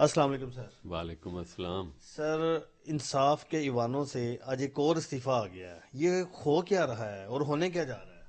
अस्सलाम वालेकुम सर। वालेकुम अस्सलाम। सर इंसाफ के ईवानों से आज एक और इस्तीफा आ गया है। ये हो क्या रहा है और होने क्या जा रहा है?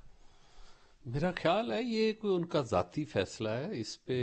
मेरा ख्याल है ये कोई उनका जाती फैसला है। इस पे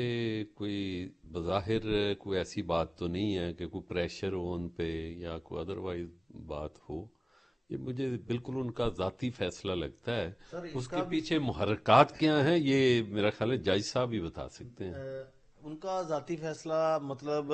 कोई बज़ाहिर कोई ऐसी बात तो नहीं है कि कोई प्रेशर हो उन पे या कोई अदरवाइज़ बात हो। ये मुझे बिल्कुल उनका जाती फैसला लगता है। उसके पीछे मुहरकात क्या हैं ये मेरा ख्याल है जज साहब ही बता सकते हैं। उनका जाती फैसला मतलब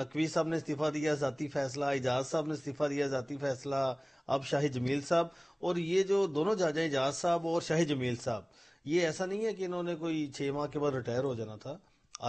नकवी साहब ने इस्तीफा दिया जाती फैसला इजाज साहब ने इस्तीफा दिया जाती फैसला अब शाही जमील साहब और ये जो दोनों जज हैं इजाज साहब और शाही जमील साहब ये ऐसा नहीं है कि इन्होंने कोई छह माह के बाद रिटायर हो जाना था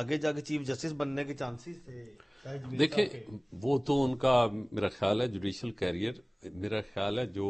आगे जाके चीफ जस्टिस बनने के चांसेस थे देखें। वो तो उनका मेरा ख्याल है जुडिशल कैरियर मेरा ख्याल है जो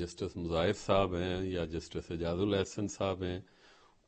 जस्टिस मुजाहिद साहब हैं या जस्टिस एजाजुल एहसन साहब हैं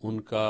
उनका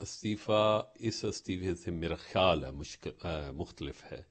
इस्तीफा इस इस्तीफे से मेरा ख्याल है मुश्किल मुख्तलिफ़ है।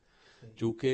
चूँकि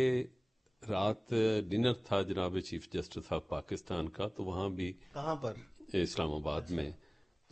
रात डिनर था जनाब चीफ जस्टिस ऑफ़ पाकिस्तान का तो वहाँ भी कहाँ पर? इस्लामाबाद में।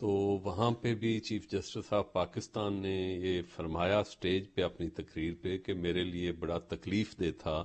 तो वहाँ पे भी चीफ जस्टिस ऑफ़ पाकिस्तान ने ये फरमाया स्टेज पे अपनी तकरीर पे कि मेरे लिए बड़ा तकलीफ़ दे था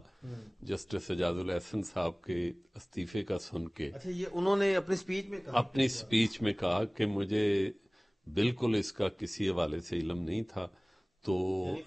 जस्टिस एजाजुल एहसन साहब के इस्तीफे का सुन के। अच्छा ये उन्होंने अपनी स्पीच में कहा? अपनी स्पीच में कहा कि मुझे बिल्कुल इसका किसी हवाले से इलम नहीं था तो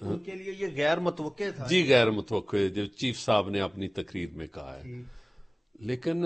उनके लिए ये गैर मतवक़े था। जी गैर मुतवक्के जो चीफ साहब ने अपनी तकरीर में कहा है। लेकिन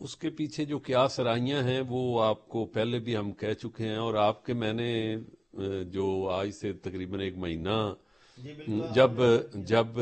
उसके पीछे जो क्या सराहियाँ हैं वो आपको पहले भी हम कह चुके हैं और आपके मैंने जो आज से तकरीबन एक महीना जब जब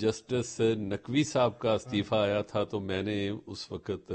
जस्टिस नकवी साहब का इस्तीफा आया था तो मैंने उस वक्त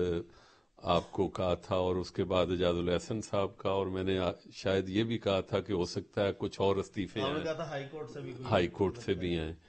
आपको कहा था और उसके बाद एजाजुल एहसन साहब का और मैंने शायद ये भी कहा था कि हो सकता है कुछ और इस्तीफे हमने हैं। कहा था हाई कोर्ट से भी कोई- हाई कोर्ट से भी हैं।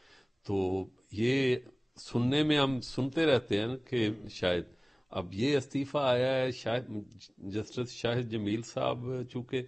तो ये सुनने में हम सुनते रहते हैं कि शायद अब ये इस्तीफा आया है शायद जस्टिस शाहिद जमील साहब चूँकि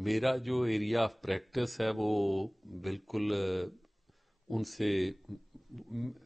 मेरा जो एरिया ऑफ़ प्रैक्टिस है वो बिल्कुल उनसे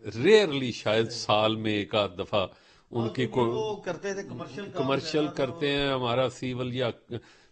रेयरली शायद साल में एक आध दफ़ा उनकी को करते थे कमर्शियल कमर्शियल करते हैं हमारा सिविल या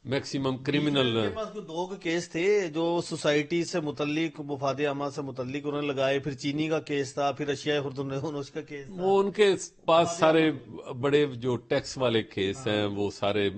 मैक्सिमम क्रिमिनल उनके पास कोई दो के केस थे जो सोसाइटी से मुतल्लिक मुफाद आमा से मुतल्लिक उन्होंने लगाए फिर चीनी का केस था फिर अशिया खुर्दुनोश का केस था। वो उनके पास सारे बड़े जो टैक्स वाले केस हैं वो सारे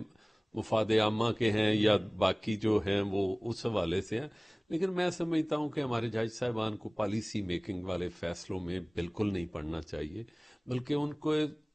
मुफाद आमा के हैं या बाकी जो हैं वो उस हवाले से हैं। लेकिन मैं समझता हूँ कि हमारे जज साहबान को पॉलिसी मेकिंग वाले फैसलों में बिल्कुल नहीं पढ़ना चाहिए बल्कि उनको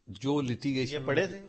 जो लिटिगेशन पढ़े थे?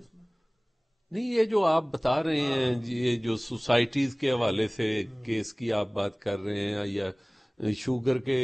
नहीं ये जो आप बता रहे हैं जी, ये जो सोसाइटीज के हवाले से केस की आप बात कर रहे हैं या शुगर के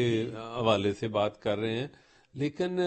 हवाले से बात कर रहे हैं लेकिन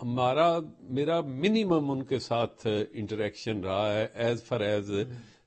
हमारा मेरा मिनिमम उनके साथ इंटरेक्शन रहा है एज फar एज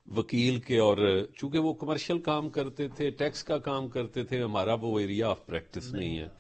वकील के और चूँकि वो कमर्शियल काम करते थे टैक्स का काम करते थे हमारा वो एरिया ऑफ़ प्रैक्टिस नहीं है।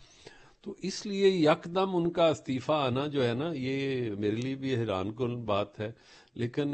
तो इसलिए यकदम उनका इस्तीफा आना जो है ना ये मेरे लिए भी हैरान कन बात है लेकिन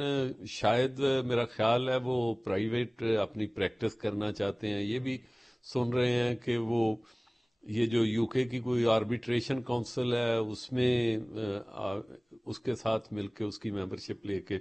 शायद मेरा ख्याल है वो प्राइवेट अपनी प्रैक्टिस करना चाहते हैं ये भी सुन रहे हैं कि वो ये जो यूके की कोई आर्बिट्रेशन काउंसिल है उसमें उसके साथ मिलके उसकी मेंबरशिप लेके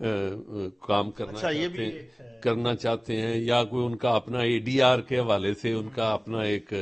काम करना अच्छा, चाहते हैं है। करना चाहते हैं या कोई उनका अपना एडीआर के हवाले से उनका अपना एक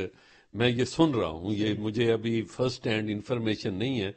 मैं ये सुन रहा हूँ ये मुझे अभी फ़र्स्ट हैंड इंफॉर्मेशन नहीं है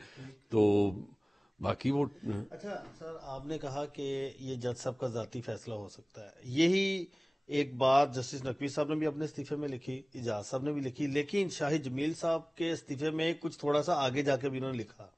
तो बाकी वो अच्छा सर आपने कहा कि ये जज साहब का जाती फैसला हो सकता है। यही एक बात जस्टिस नकवी साहब ने भी अपने इस्तीफे में लिखी इजाज साहब ने भी लिखी लेकिन शाहिद जमील साहब के इस्तीफे में कुछ थोड़ा सा आगे जाके भी उन्होंने लिखा।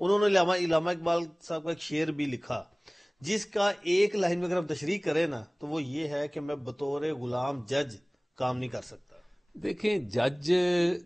उन्होंने इलामा इलामा इकबाल साहब का एक शेर भी लिखा जिसका एक लाइन में अगर हम तशरी करें ना तो वो ये है कि मैं बतौर गुलाम जज काम नहीं कर सकता। देखें जज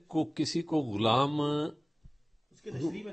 को किसी को गुलाम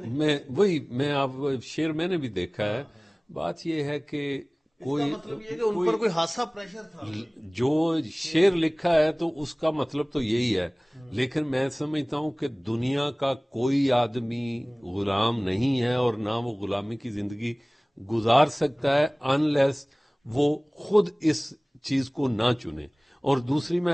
में वही मैं आप शेर मैंने भी देखा है। बात यह है कि कोई मतलब ये कि उन पर कोई हादसा प्रेशर था। जो शेर लिखा है तो उसका मतलब तो यही है। लेकिन मैं समझता हूँ कि दुनिया का कोई आदमी गुलाम नहीं है और ना वो गुलामी की ज़िंदगी गुजार सकता है अनलेस वो खुद इस चीज़ को ना चुने। और दूसरी मैं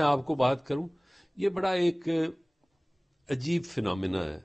आपको बात करूँ ये बड़ा एक अजीब फिनोमिना है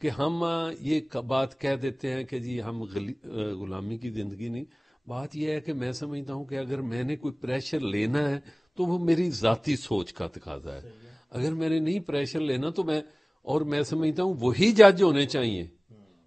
कि हम ये बात कह देते हैं कि जी हम गली- गुलामी की ज़िंदगी नहीं। बात यह है कि मैं समझता हूँ कि अगर मैंने कोई प्रेशर लेना है तो वो मेरी जाती सोच का तकाजा है। अगर मैंने नहीं प्रेशर लेना तो मैं और मैं समझता हूँ वही जज होने चाहिए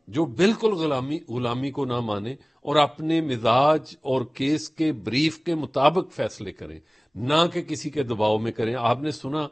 जो बिल्कुल गुलामी गुलामी को ना माने और अपने मिजाज और केस के ब्रीफ के मुताबिक फैसले करें ना कि किसी के दबाव में करें। आपने सुना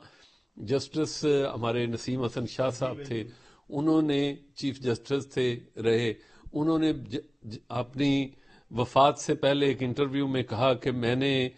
जस्टिस हमारे नसीम हसन शाह साहब थे उन्होंने चीफ जस्टिस थे रहे। उन्होंने ज, ज, अपनी वफात से पहले एक इंटरव्यू में कहा कि मैंने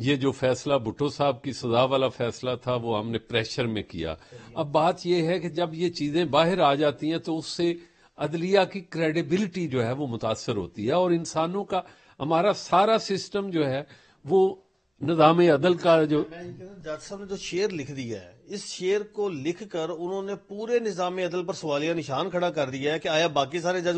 ये जो फैसला भुट्टो साहब की सजा वाला फैसला था वो हमने प्रेशर में किया। अब बात यह है कि जब ये चीज़ें बाहर आ जाती हैं तो उससे अदलिया की क्रेडिबिलिटी जो है वो मुतासर होती है। और इंसानों का हमारा सारा सिस्टम जो है वो निज़ाम अदल का जो जज साहब ने जो शेर लिख दिया है इस शेर को लिख कर उन्होंने पूरे निज़ाम अदल पर सवालिया निशान खड़ा कर दिया है कि आया बाकी सारे जज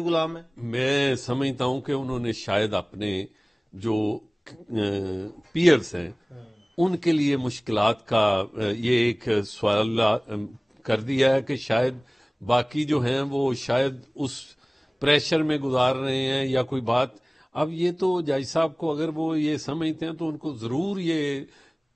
गुलाम है। मैं समझता हूँ कि उन्होंने शायद अपने जो पियर्स हैं उनके लिए मुश्किल का ये एक सवाल कर दिया है कि शायद बाकी जो हैं वो शायद उस प्रेशर में गुजार रहे हैं या कोई बात अब ये तो जज साहब को अगर वो ये समझते हैं तो उनको ज़रूर ये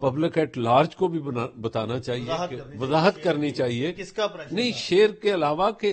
पब्लिक एट लार्ज को भी बताना चाहिए वजाहत करनी चाहिए। किसका नहीं शेर के अलावा के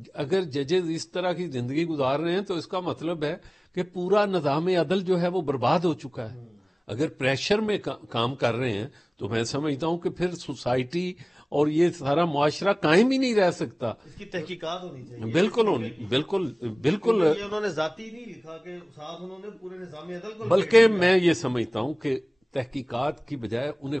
अगर जजेस इस तरह की ज़िंदगी गुजार रहे हैं तो इसका मतलब है कि पूरा निज़ाम अदल जो है वो बर्बाद हो चुका है। अगर प्रेशर में का, काम कर रहे हैं तो मैं समझता हूँ कि फिर सोसाइटी और ये सारा मुआशरा कायम ही नहीं रह सकता। इसकी तहकीकात होनी चाहिए। बिल्कुल होनी बिल्कुल बिल्कुल। उन्होंने जाती नहीं लिखा कि साथ उन्होंने पूरे निज़ाम अदल को बल्कि मैं ये समझता हूँ कि तहकीकात की बजाय उन्हें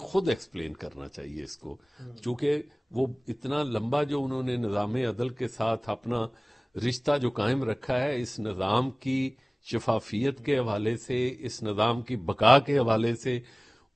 खुद एक्सप्लेन करना चाहिए इसको। चूँकि वो इतना लंबा जो उन्होंने निज़ाम अदल के साथ अपना रिश्ता जो कायम रखा है इस निज़ाम की शफाफियत के हवाले से इस निज़ाम की बका के हवाले से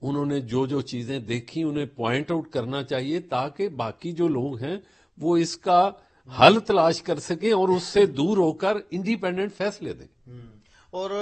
उन्होंने जो जो चीज़ें देखी उन्हें पॉइंट आउट करना चाहिए ताकि बाकी जो लोग हैं वो इसका हल तलाश कर सके और उससे दूर होकर इंडिपेंडेंट फैसले दें। और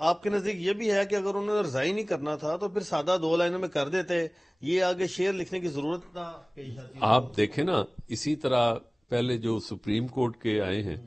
आपके नज़दीक ये भी है कि अगर उन्होंने रिजाइन ही करना था तो फिर सादा दो लाइनों में कर देते। ये आगे शेयर लिखने की ज़रूरत ना आप देखें ना इसी तरह पहले जो सुप्रीम कोर्ट के आए हैं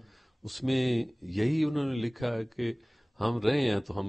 उसमें यही उन्होंने लिखा है कि हम रहे हैं तो हम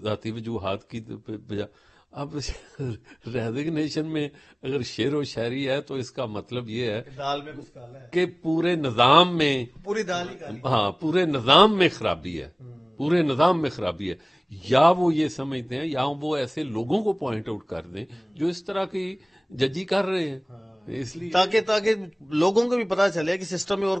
जाती वजूहत की बजा अब रेजिग्नेशन में अगर शेर व शायरी है तो इसका मतलब ये है दाल में कुछ काला है। कि पूरे निज़ाम में पूरी दाल ही हाँ पूरे निज़ाम में खराबी है। पूरे निज़ाम में खराबी है। या वो ये समझते हैं या वो ऐसे लोगों को पॉइंट आउट कर दें जो इस तरह की जजी कर रहे हैं। इसलिए ताकि ताकि लोगों को भी पता चले कि सिस्टम में और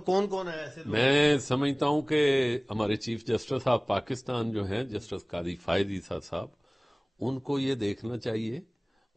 कौन कौन है ऐसे मैं समझता हूँ कि हमारे चीफ जस्टिस ऑफ़ पाकिस्तान जो हैं जस्टिस कादी फायद ईसा साहब उनको ये देखना चाहिए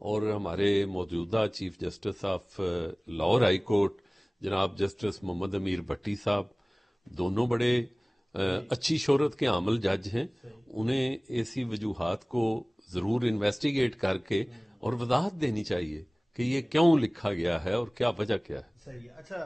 और हमारे मौजूदा chief justice of Lahore high court जनाब जस्टिस मोहम्मद अमीर भट्टी साहब दोनों बड़े अच्छी शोहरत के आमल जज हैं। उन्हें ऐसी वजूहत को ज़रूर इन्वेस्टिगेट करके और वजाहत देनी चाहिए कि ये क्यों लिखा गया है और क्या वजह क्या है? सही है। अच्छा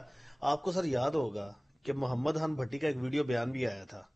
आपको सर याद होगा कि मोहम्मद खान भट्टी का एक वीडियो बयान भी आया था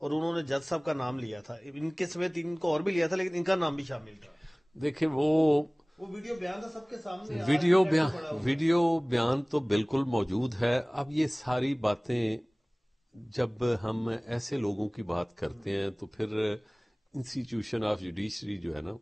और उन्होंने जज साहब का नाम लिया था। इनके समेत इनको और भी लिया था लेकिन इनका नाम भी शामिल था। देखिए वो वो वीडियो बयान था सबके सामने वीडियो बयान वीडियो बयान तो बिल्कुल मौजूद है। अब ये सारी बातें जब हम ऐसे लोगों की बात करते हैं तो फिर इंस्टीट्यूशन ऑफ़ जुडिशरी जो है ना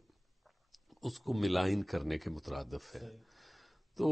उसको मिलाइन करने के मुतरदफ है। तो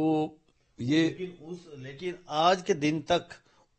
ये लेकिन उस लेकिन आज के दिन तक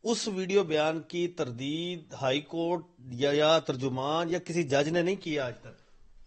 उस वीडियो बयान की तरदीद हाई कोर्ट या, या तर्जुमान या किसी जज ने नहीं किया आज तक?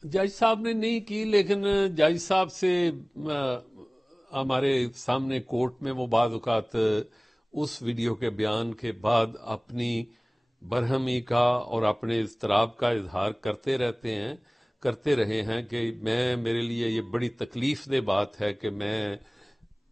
जज साहब ने नहीं की लेकिन जज साहब से हमारे सामने कोर्ट में वो बाद उस वीडियो के बयान के बाद अपनी बरहमी का और अपने इसतराब का इजहार करते रहते हैं। करते रहे हैं कि मैं, मेरे लिए ये बड़ी तकलीफ़ दे बात है कि मैं,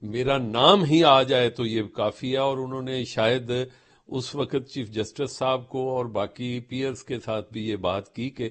मेरा नाम ही आ जाए तो ये काफ़ी है। और उन्होंने शायद उस वक्त चीफ जस्टिस साहब को और बाकी पीयर्स के साथ भी ये बात की कि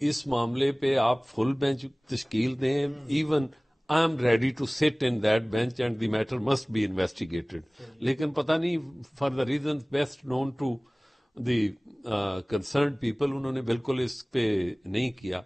इस मामले पे आप फुल बेंच तश्कील दें। Even I am ready to sit in that bench and the matter must be investigated लेकिन पता नहीं for the reason best known to the concern people उन्होंने बिल्कुल इस पे नहीं किया।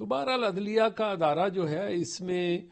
तो बहरहाल अदलिया का अदारा जो है इसमें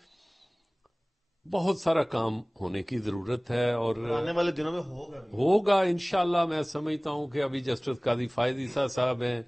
बहुत सारा काम होने की ज़रूरत है और आने वाले दिनों में होगा होगा इनशाला मैं समझता हूँ कि अभी जस्टिस काजी कादी फायदीसा साहब हैं।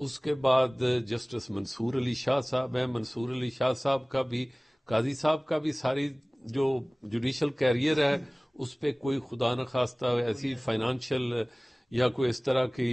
उसके बाद जस्टिस मंसूर अली शाह साहब हैं। मंसूर अली शाह साहब का भी काजी साहब का भी सारी जो जुडिशल कैरियर है उस पर कोई खुदा न खास्ता ऐसी फाइनेंशियल या कोई इस तरह की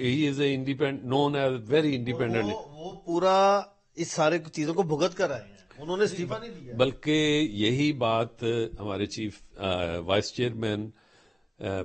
he is a independent known as very independent वो, वो पूरा इस सारे चीज़ों को भुगत कर आए हैं। उन्होंने इस्तीफा नहीं दिया। बल्कि यही बात हमारे chief vice chairman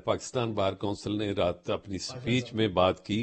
Pakistan bar council ने रात अपनी स्पीच में बात की।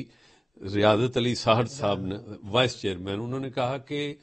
रियादत अली साहड साहब ने वाइस चेयरमैन उन्होंने कहा कि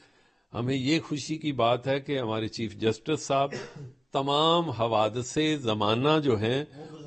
हमें ये खुशी की बात है कि हमारे चीफ जस्टिस साहब तमाम हवादस जमाना जो हैं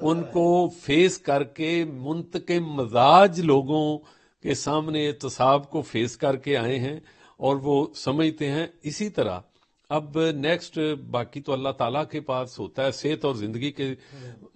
उनको फेस करके मुंतके मजाज लोगों के सामने एहतसाब को फेस करके आए हैं और वो समझते हैं इसी तरह। अब नेक्स्ट बाकी तो अल्लाह ताला के पास होता है सेहत और ज़िंदगी के।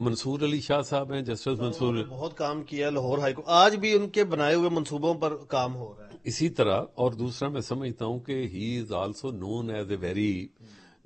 मंसूर अली शाह साहब हैं जस्टिस मंसूर। बहुत काम किया लाहौर हाई हाईकोर्ट आज भी उनके बनाए हुए मंसूबों पर काम हो रहा है। इसी तरह और दूसरा मैं समझता हूँ कि he is also known as a very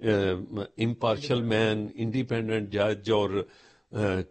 impartial man independent जज और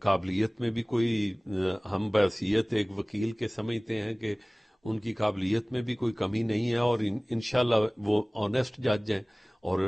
काबिलियत में भी कोई हम बसीयत एक वकील के समझते हैं कि उनकी काबिलियत में भी कोई कमी नहीं है और इन, वो ऑनेस्ट जज हैं और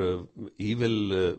he will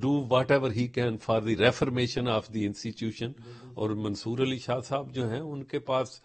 do whatever he can for the reformation of the institution और मंसूर अली शाह साहब जो हैं उनके पास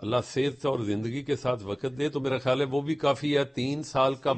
अल्लाह सेहत और ज़िंदगी के साथ वक्त दे तो मेरा ख्याल है वो भी काफ़ी है। तीन साल का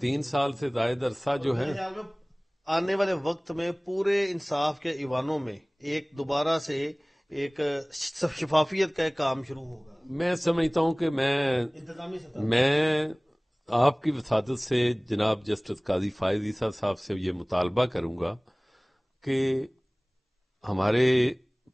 तीन साल से जायद अरसा जो है। आने वाले वक्त में पूरे इंसाफ के ईवानों में एक दोबारा से एक शफाफियत का एक काम शुरू होगा। मैं समझता हूँ कि मैं मैं आपकी वसादत से जनाब जस्टिस काजी फायद ईसा साहब से ये मुतालबा करूँगा कि हमारे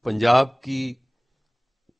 पंजाब की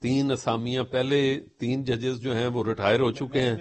तीन असामियाँ पहले तीन जजेस जो हैं वो रिटायर हो चुके हैं।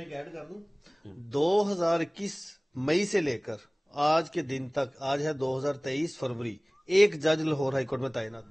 दो? हज़ार इक्कीस मई से लेकर आज के दिन तक आज है 2023 फरवरी एक जज लाहौर हाईकोर्ट में तैनात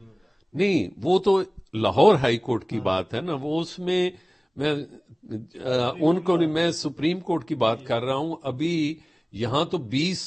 नहीं वो तो लाहौर हाई कोर्ट की बात है ना वो उसमें मैं आ, उनको नहीं मैं सुप्रीम कोर्ट की बात कर रहा हूँ। अभी यहाँ तो 20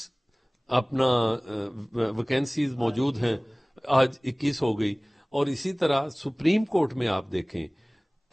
अपना वैकेंसीज मौजूद हैं। आज 21 हो गई। और इसी तरह सुप्रीम कोर्ट में आप देखें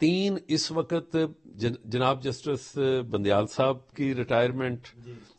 तीन इस वक्त जन, जनाब जस्टिस बंदयाल साहब की रिटायरमेंट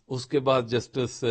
उसके बाद जस्टिस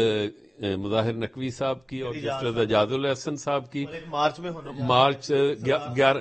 मुजाहिर नकवी साहब की और जस्टिस एजाजुल हसन साहब की। मार्च में होने रहा है। मार्च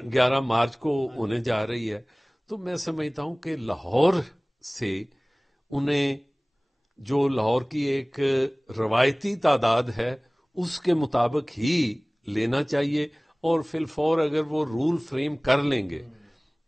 ग्यारह मार्च को होने जा रही है। तो मैं समझता हूँ कि लाहौर से उन्हें जो लाहौर की एक रवायती तादाद है उसके मुताबिक ही लेना चाहिए। और फिलफौर अगर वो रूल फ्रेम कर लेंगे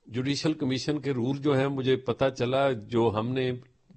जुडिशल कमीशन के रूल जो हैं मुझे पता चला जो हमने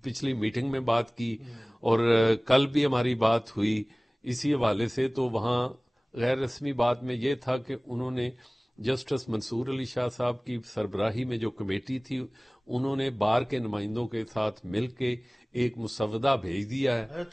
पिछली मीटिंग में बात की और कल भी हमारी बात हुई इसी हवाले से तो वहाँ गैर रस्मी बात में ये था कि उन्होंने जस्टिस मंसूर अली शाह साहब की सरबराही में जो कमेटी थी उन्होंने बार के नुमाइंदों के साथ मिलके एक मुसवदा भेज दिया है। कर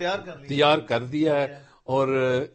तैयार कर दिया है। और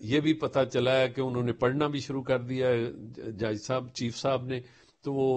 ये भी पता चला है कि उन्होंने पढ़ना भी शुरू कर दिया है जज साहब चीफ साहब ने तो वो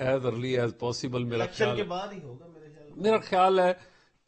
एज अर्ली एज पॉसिबल मेरा ख्याल के बाद ही होगा मेरे ख्याल मेरा ख्याल है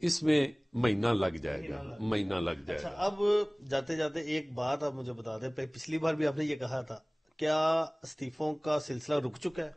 इसमें महीना लग जाएगा महीना लग जाएगा अच्छा जाएगा। अब जाते जाते एक बात आप मुझे बता दें पिछली बार भी आपने ये कहा था क्या इस्तीफों का सिलसिला रुक चुका है?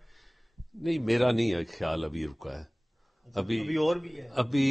नहीं मेरा नहीं है ख्याल अभी रुका है। अभी अभी और भी है। अभी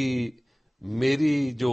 मेरी जो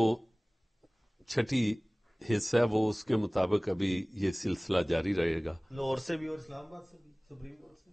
छठी हिस्सा है वो उसके मुताबिक अभी ये सिलसिला जारी रहेगा। लाहौर से भी और इस्लामाबाद से भी सुप्रीम कोर्ट से?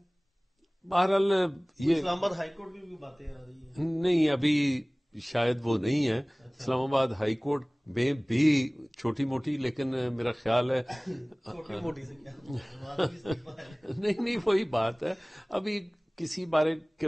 बहरहाल ये इस्लामाबाद हाई कोर्ट की भी बातें आ रही हैं। नहीं अभी शायद वो नहीं है। इस्लामाबाद हाई कोर्ट में भी छोटी मोटी लेकिन मेरा ख्याल है छोटी मोटी से क्या। नहीं नहीं वही बात है। अभी किसी बारे के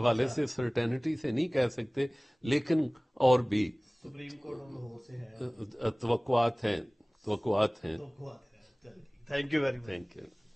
हवाले से सर्टेनिटी से नहीं कह सकते लेकिन और भी सुप्रीम कोर्ट है। हैं तवक्वात हैं। तो हुआ है thank you very much thank you